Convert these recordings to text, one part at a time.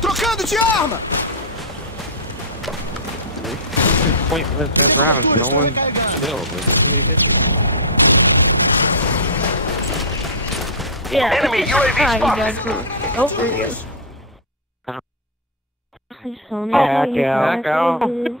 Trocando de arma! Pointless as rounds. No one's chill. There's too many bitches. Yeah. Enemy UAV spotted. guys go. Go for you. Please tell me Back out, back out. this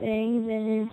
thing,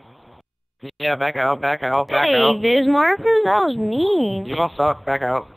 Yeah, back out, back out, back Hey, out. Bismarck, that was mean. You all suck. Back out.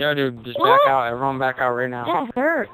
Yo, dude, just What? back out. Everyone back out right now. That hurt.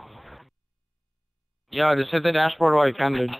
Yo, just hit the dashboard while you can, dude.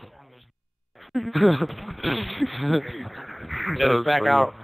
just back out.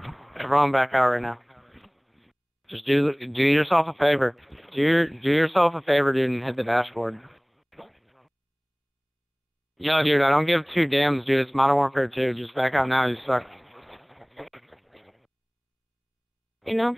Everyone back out right now. Just do do yourself a favor. Do your, do yourself a favor, dude, and hit the dashboard. Yo, dude, I don't give two damns, dude. It's Modern Warfare 2. Just back out now. You suck. You know?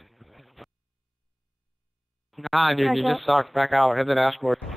Nah, dude, you just suck. Back out. Hit the dashboard. Complete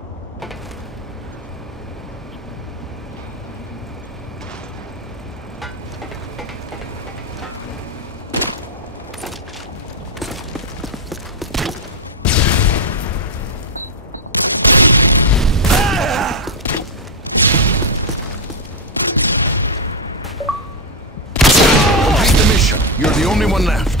the mission. You're the only one left.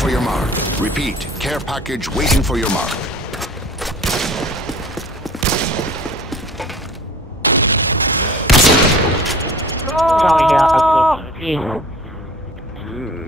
For your mark. Repeat, care package waiting for your mark. Oh, yeah.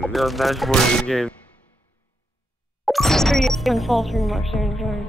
The dashboard is in game. After you can fall through my same journey.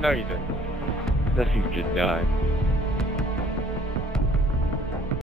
no, you didn't. That you just died.